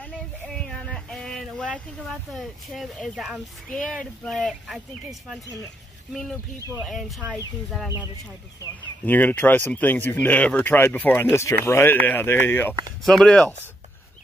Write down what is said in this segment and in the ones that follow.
My name's Ariana, and what I think about the trip is that I'm scared, but I think it's fun to meet new people and try things that I never tried before. And you're going to try some things you've never tried before on this trip, right? Yeah, there you go. Somebody else.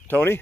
Tony?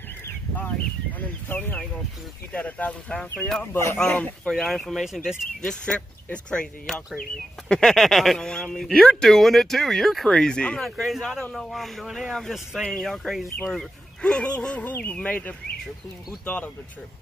Hi, my name is Tony. I ain't gonna repeat that a thousand times for y'all, but um, for y'all information, this this trip is crazy. Y'all crazy. I don't know why I'm even- You're doing it too. You're crazy. I'm not crazy. I don't know why I'm doing it. I'm just saying y'all crazy for who who who, who made the trip, who, who thought of the trip.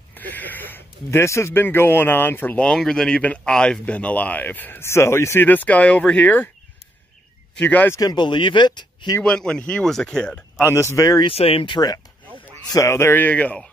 This has been going on for longer than even I've been alive. So you see this guy over here? If you guys can believe it, he went when he was a kid on this very same trip. So there you go.